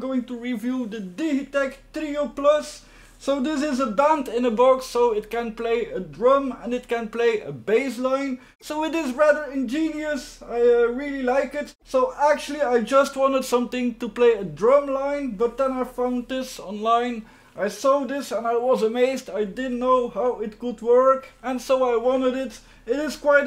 going to review the Digitech Trio Plus. So this is a band in a box, so it can play a drum and it can play a bass line. So it is rather ingenious, I uh, really like it. So actually I just wanted something to play a drum line, but then I found this online. I saw this and I was amazed, I didn't know how it could work and so I wanted it. It is quite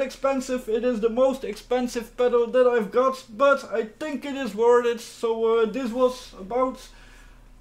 expensive, it is the most expensive pedal that I've got, but I think it is worth it. So uh, this was about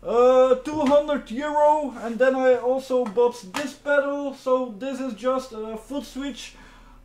uh, 200 euro and then I also bought this pedal, so this is just a foot switch.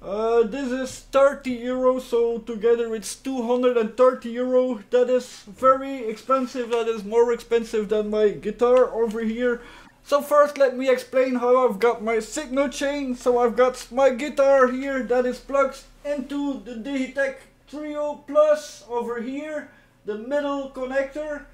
Uh, this is 30 euro, so together it's 230 euro. That is very expensive, that is more expensive than my guitar over here. So first let me explain how I've got my signal chain. So I've got my guitar here that is plugged into the Digitech Trio Plus over here, the middle connector.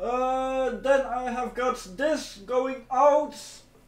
Uh, then I have got this going out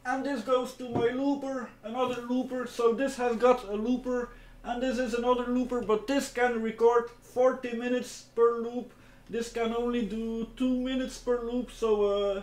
and this goes to my looper, another looper. So this has got a looper and this is another looper, but this can record 40 minutes per loop. This can only do 2 minutes per loop, so uh,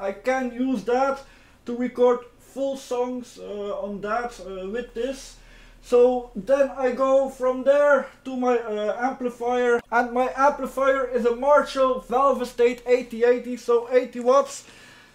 I can use that to record full songs uh, on that uh, with this. So then I go from there to my uh, amplifier and my amplifier is a Marshall Valvestate 8080 so 80 watts.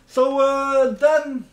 So uh, then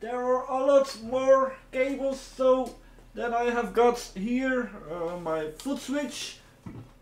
there are a lot more cables so then I have got here uh, my foot switch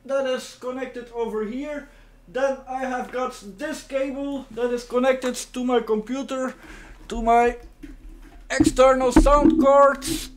that is connected over here then I have got this cable that is connected to my computer, to my external sound cards.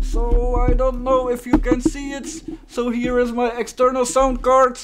So I don't know if you can see it. So here is my external sound card.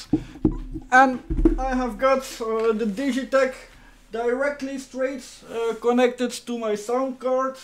And I have got uh, the Digitech directly straight uh, connected to my sound card.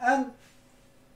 And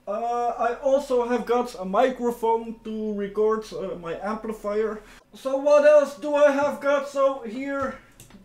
uh, I also have got a microphone to record uh, my amplifier. So what else do I have got? So here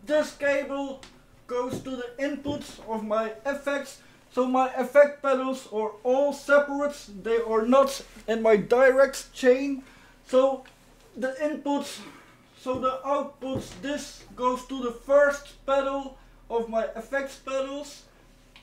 this cable goes to the input of my effects. So my effect pedals are all separate. They are not in my direct chain. So the inputs, so the outputs, this goes to the first pedal of my effects pedals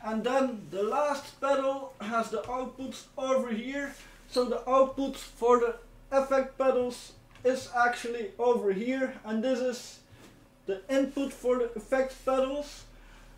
and then the last pedal has the outputs over here. So the output for the effect pedals is actually over here. And this is the input for the effect pedals.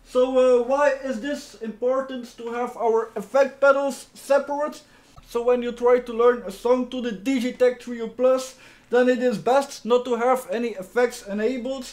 So uh, why is this important to have our effect pedals separate? So when you try to learn a song to the Digitech Trio Plus then it is best not to have any effects enabled.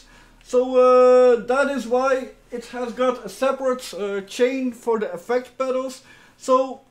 So uh, that is why it has got a separate uh, chain for the effect pedals. So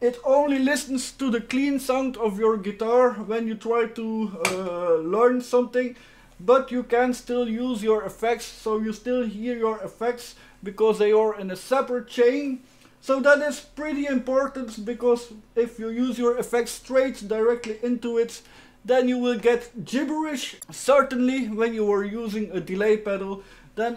it only listens to the clean sound of your guitar when you try to uh, learn something. But you can still use your effects, so you still hear your effects because they are in a separate chain. So that is pretty important because if you use your effects straight directly into it, then you will get gibberish. Certainly when you are using a delay pedal, then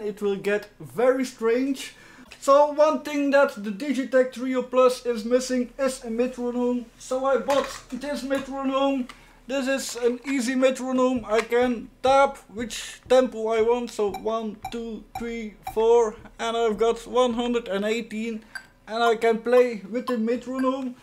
it will get very strange. So one thing that the Digitech Trio Plus is missing is a metronome. So I bought this metronome. This is an easy metronome. I can tap which tempo I want. So 1, 2, 3, 4 and I've got 118 and I can play with the metronome.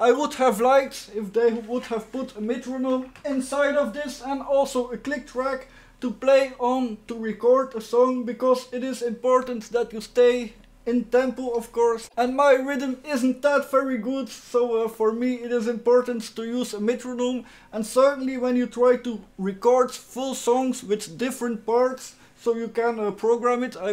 I would have liked if they would have put a metronome inside of this and also a click track to play on to record a song because it is important that you stay in tempo of course and my rhythm isn't that very good so uh, for me it is important to use a metronome and certainly when you try to record full songs with different parts so you can uh, program it. I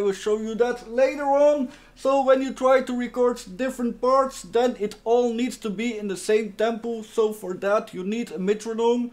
will show you that later on. So when you try to record different parts, then it all needs to be in the same tempo. So for that you need a metronome.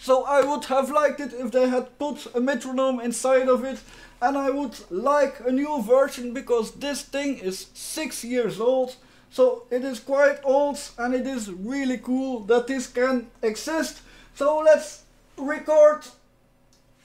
So I would have liked it if they had put a metronome inside of it. And I would like a new version because this thing is 6 years old. So it is quite old and it is really cool that this can exist. So let's record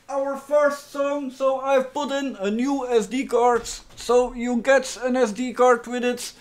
our first song so I've put in a new SD card so you get an SD card with it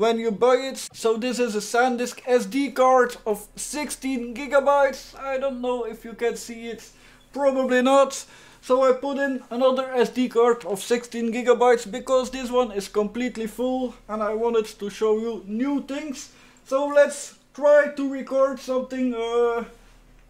when you buy it so this is a SanDisk SD card of 16 gigabytes I don't know if you can see it Probably not. So I put in another SD card of 16 gigabytes because this one is completely full and I wanted to show you new things. So let's try to record something. Uh,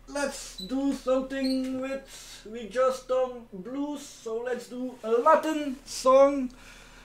let's do something with, we just done blues, so let's do a Latin song.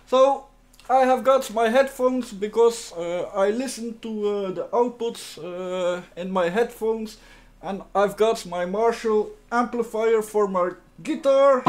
So I have got my headphones because uh, I listen to uh, the outputs uh, in my headphones and I've got my Marshall amplifier for my guitar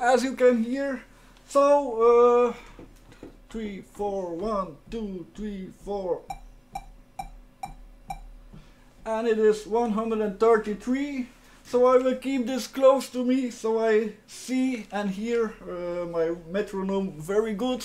as you can hear. So uh, three four one two three four. And it is 133 so I will keep this close to me so I see and hear uh, my metronome very good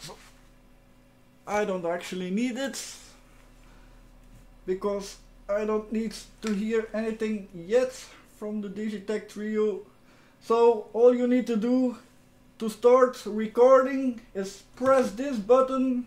so I don't actually need it because I don't need to hear anything yet from the Digitech Trio. So all you need to do to start recording is press this button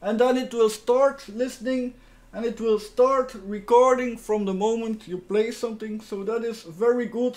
and then it will start listening and it will start recording from the moment you play something so that is very good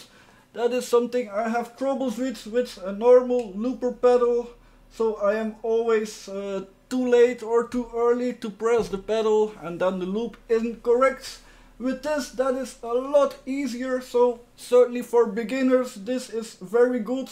that is something I have troubles with with a normal looper pedal so I am always uh, too late or too early to press the pedal and then the loop isn't correct. With this that is a lot easier so certainly for beginners this is very good.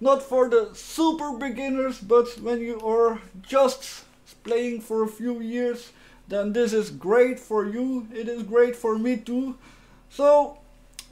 Not for the super beginners but when you are just playing for a few years then this is great for you. It is great for me too. So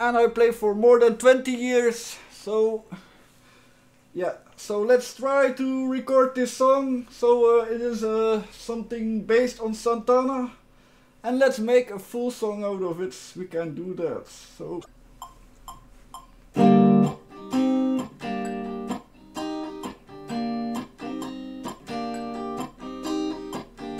and I play for more than 20 years so yeah so let's try to record this song so uh, it is uh, something based on Santana and let's make a full song out of it we can do that so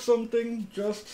something. Just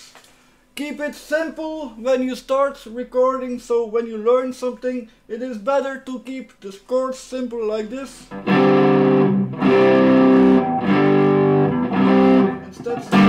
keep it simple when you start recording. So when you learn something, it is better to keep the chords simple like this. Instead.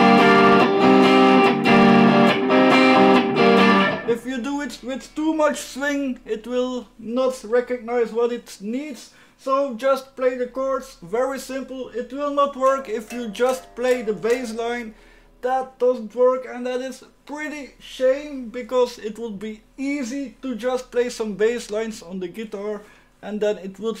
With too much swing, it will not recognize what it needs. So just play the chords, very simple. It will not work if you just play the bass line. That doesn't work and that is pretty shame because it would be easy to just play some bass lines on the guitar and then it would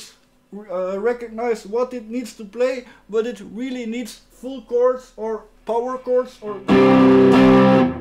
uh, recognize what it needs to play but it really needs full chords or power chords or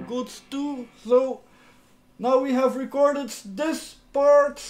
goods too. So now we have recorded this part.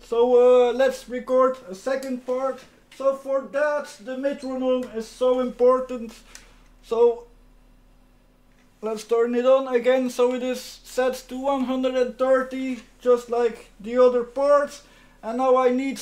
So uh, let's record a second part. So for that the metronome is so important. So let's turn it on again so it is set to 130 just like the other parts. And now I need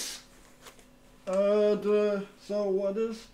uh, the, so what is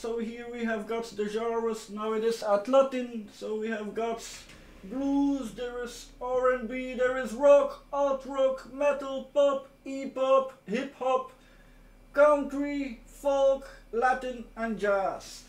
So here we have got the genres. Now it is at Latin. So we have got blues. There is R&B. There is rock, alt rock, metal, pop, e-pop, hip hop, country, folk, Latin, and jazz.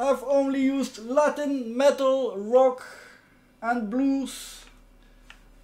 I've only used Latin, metal, rock, and blues.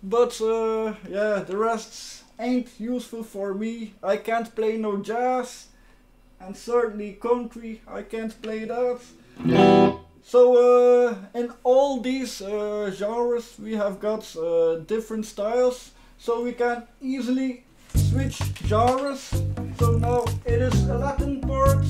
But uh, yeah, the rest ain't useful for me. I can't play no jazz and certainly country, I can't play that. So uh, in all these uh, genres we have got uh, different styles so we can easily switch genres. So now it is a Latin part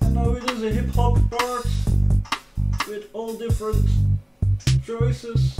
and now it is a hip hop part with all different choices.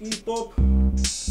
E-pop pop.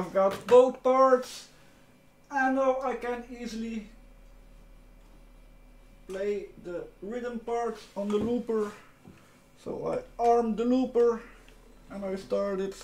Have got both parts and now I can easily play the rhythm part on the looper. So I arm the looper and I start it.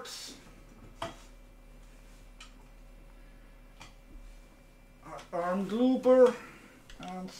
works. Arm looper and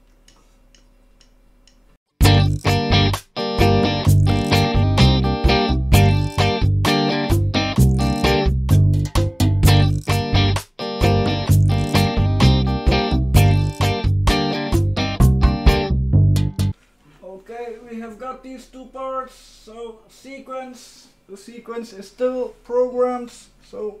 Okay, we have got these two parts, so sequence the sequence is still programmed. So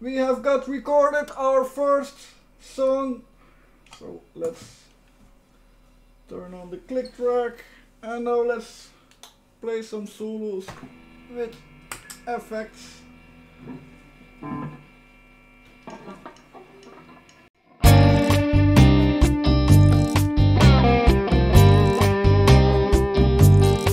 we have got recorded our first song. So let's turn on the click track and now let's play some solos with effects.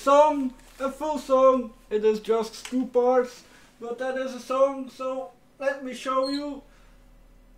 Song, a full song. It is just two parts, but that is a song. So let me show you.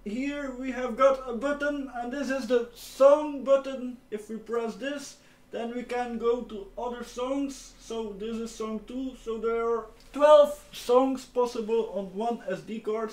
Here we have got a button and this is the song button. If we press this, then we can go to other songs. So this is song 2. So there are 12 songs possible on one SD card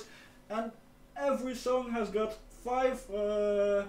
and every song has got 5 uh,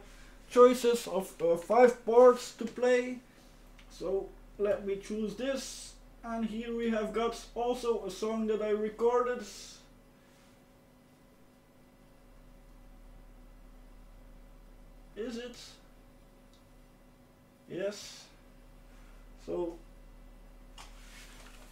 choices of uh, 5 parts to play. So let me choose this and here we have got also a song that I recorded. Is it? Yes. So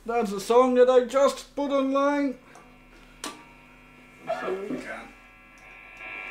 that's a song that I just put online. So we can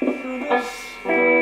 do this.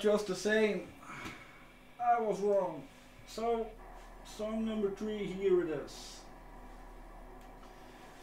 Just the same. I was wrong. So, song number three, here it is.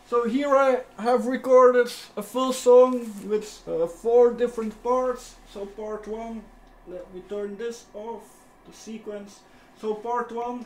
So here I have recorded a full song with uh, four different parts. So part one, let me turn this off, the sequence. So part one.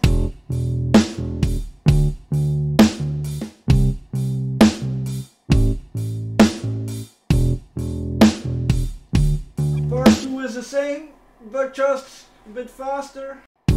Same, but just a bit faster. We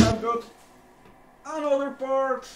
have got another part.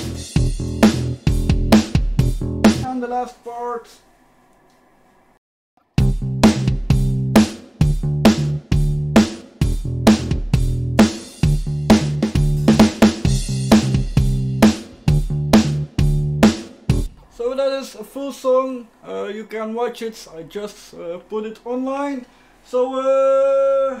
You can watch it. I just uh, put it online. So uh,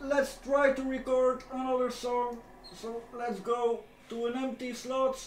let's try to record another song. So let's go to an empty slot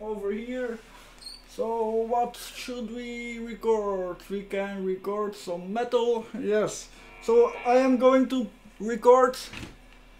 over here. So what should we record? We can record some metal. Yes. So I am going to record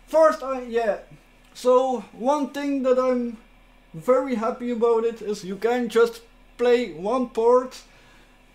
first. I yeah. So one thing that I'm very happy about it is you can just play one part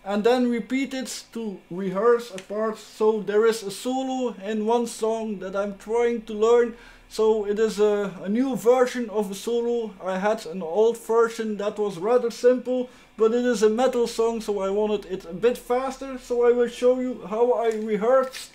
and then repeat it to rehearse a part. So there is a solo in one song that I'm trying to learn. So it is a, a new version of a solo. I had an old version that was rather simple, but it is a metal song, so I wanted it a bit faster. So I will show you how I rehearsed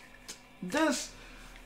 this.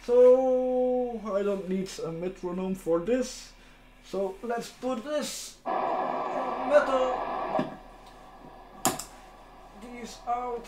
So I don't need a metronome for this. So let's put this metal Peace out.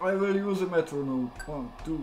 I will use a metronome. One, two,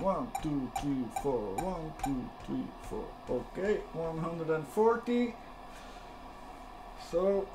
one, two, three, four. One, two, three, four. Okay, 140. So.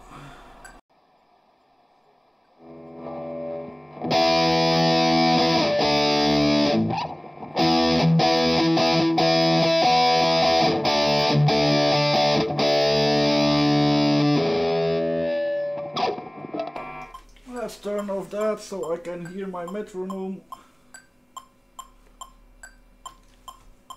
That so I can hear my metronome.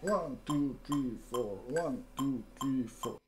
One, two, three, four. One, two, three, four.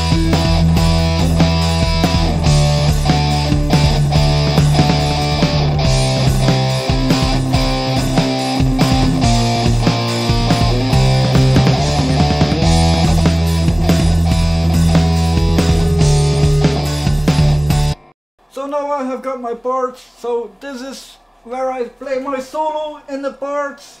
Play my solo in the parts.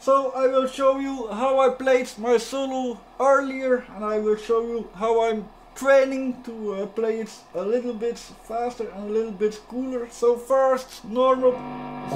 So I will show you how I played my solo earlier and I will show you how I'm training to uh, play it a little bit faster and a little bit cooler. So first, normal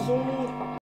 solo.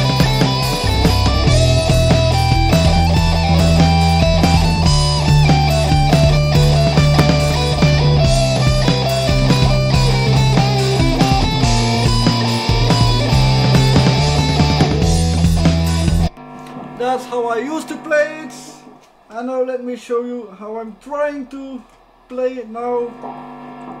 Show you how I'm trying to play it now.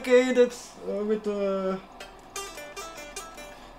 Complicated uh, with the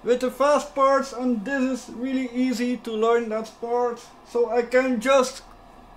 with the fast parts and this is really easy to learn that part so I can just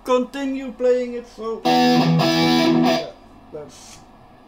continue playing it so yeah, let's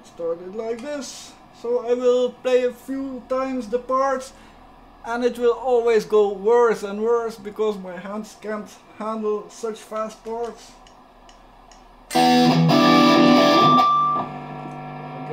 start it like this. So I will play a few times the parts and it will always go worse and worse because my hands can't handle such fast parts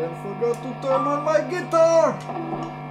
Again forgot to turn on my guitar!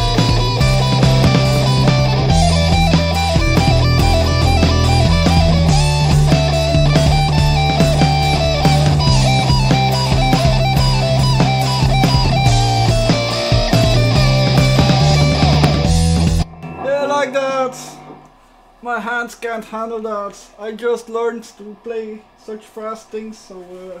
Handle that. I just learned to play such fast things, so uh,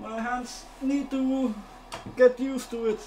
my hands need to get used to it.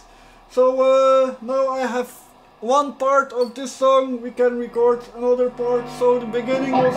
So uh, now I have one part of this song, we can record another part, so the beginning was...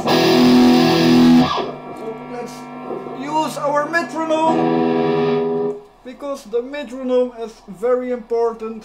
So let's use our metronome, because the metronome is very important.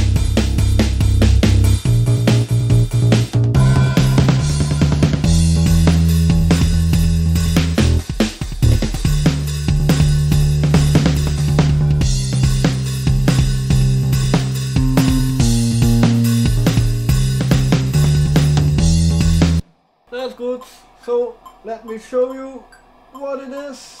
Let me show you what it is.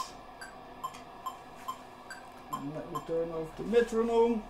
And let me turn off the metronome.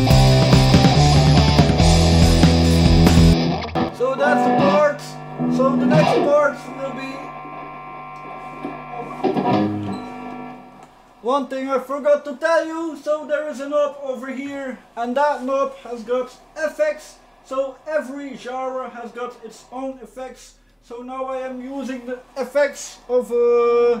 Forgot to tell you. So there is a knob over here, and that knob has got effects. So every genre has got its own effects. So now I am using the effects of uh,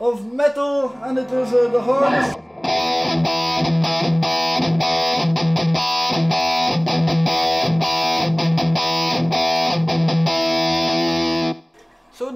of metal, and it is uh, the hardest.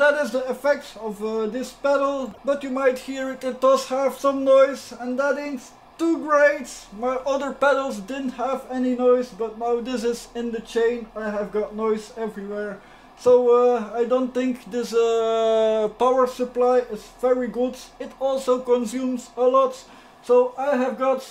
That is the effect of uh, this pedal, but you might hear it, it does have some noise and that ain't too great. My other pedals didn't have any noise, but now this is in the chain, I have got noise everywhere. So uh, I don't think this uh, power supply is very good. It also consumes a lot. So I have got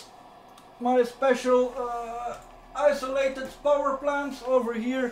my special uh, isolated power plants over here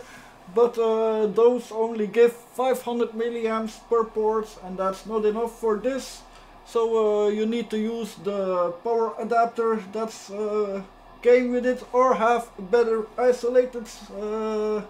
but uh, those only give 500 milliamps per port and that's not enough for this. So uh, you need to use the power adapter that's uh, came with it or have better isolated uh,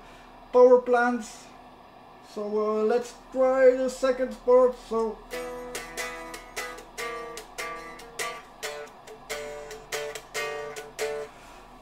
power plants. So uh, let's try the second port so.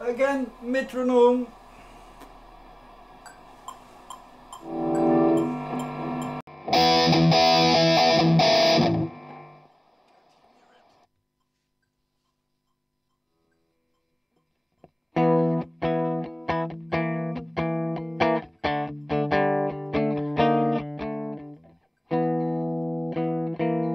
Again metronome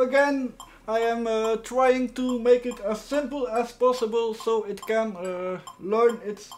Again, I am uh, trying to make it as simple as possible so it can uh, learn its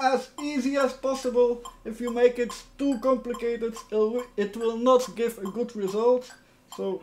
as easy as possible. If you make it too complicated, it will not give a good result. So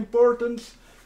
important.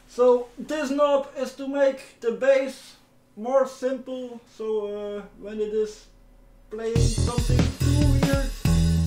So this knob is to make the bass more simple. So uh, when it is playing something too weird,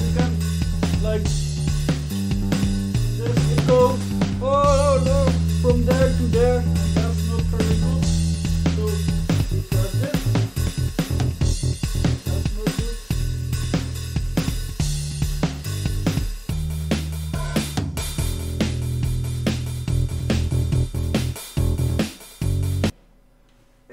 you can like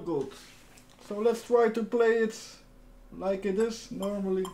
good. So let's try to play it like it is normally.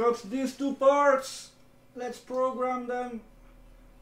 Got these two parts. Let's program them.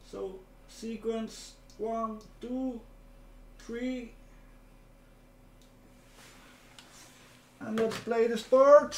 So sequence one, two, three. And let's play this part.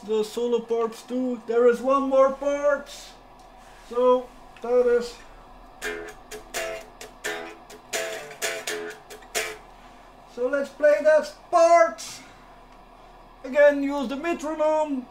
The solo parts too. There is one more part. So that is So let's play that part. Again use the metronome.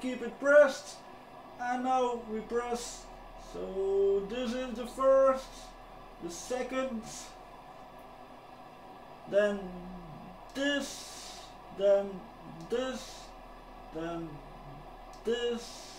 Keep it pressed. And now we press so this is the first the second then this then this then this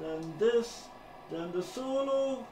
then this then the solo.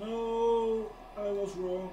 No I was wrong.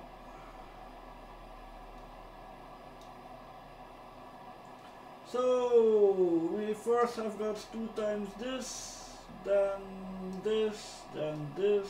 So first I've got two times this, then this, then this,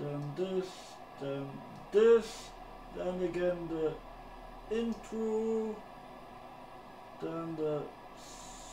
then this, then this, then again the intro, then the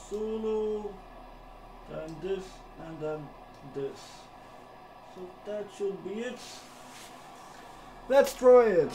solo, then this, and then this. So that should be it. Let's try it.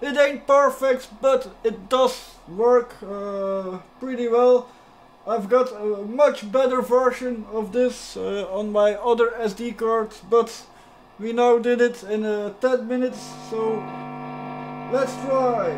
It ain't perfect, but it does work uh, pretty well. I've got a much better version of this uh, on my other SD card, but we now did it in uh, 10 minutes, so let's try.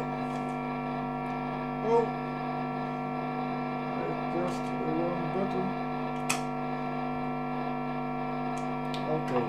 Oh, I pressed the wrong button. Okay.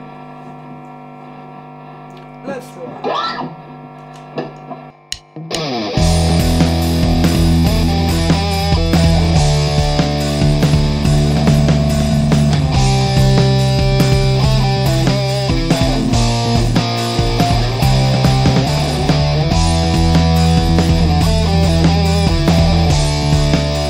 Let's try.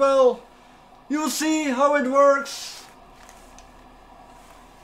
Well, you'll see how it works.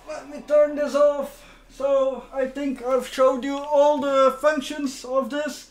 Let me turn this off. So I think I've showed you all the functions of this.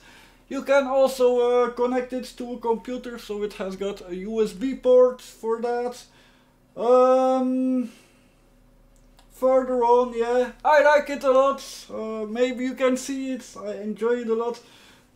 You can also uh, connect it to a computer, so it has got a USB port for that. Um, further on, yeah, I like it a lot. Uh, maybe you can see it. I enjoy it a lot.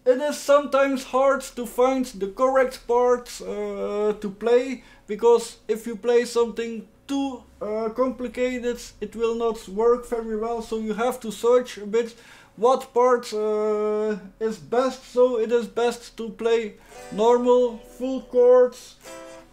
It is sometimes hard to find the correct parts uh, to play because if you play something too uh, complicated it will not work very well so you have to search a bit what part uh, is best. So it is best to play normal full chords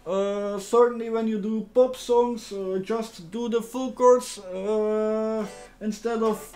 uh, certainly when you do pop songs uh, just do the full chords uh, instead of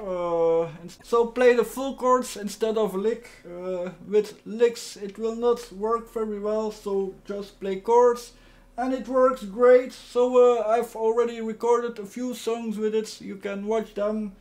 uh, so play the full chords instead of lick. Uh, with licks it will not work very well, so just play chords and it works great. So uh, I've already recorded a few songs with it, you can watch them.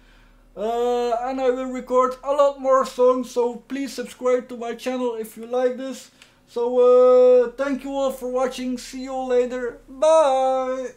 Uh, and I will record a lot more songs, so please subscribe to my channel if you like this. So uh, thank you all for watching, see you later, bye!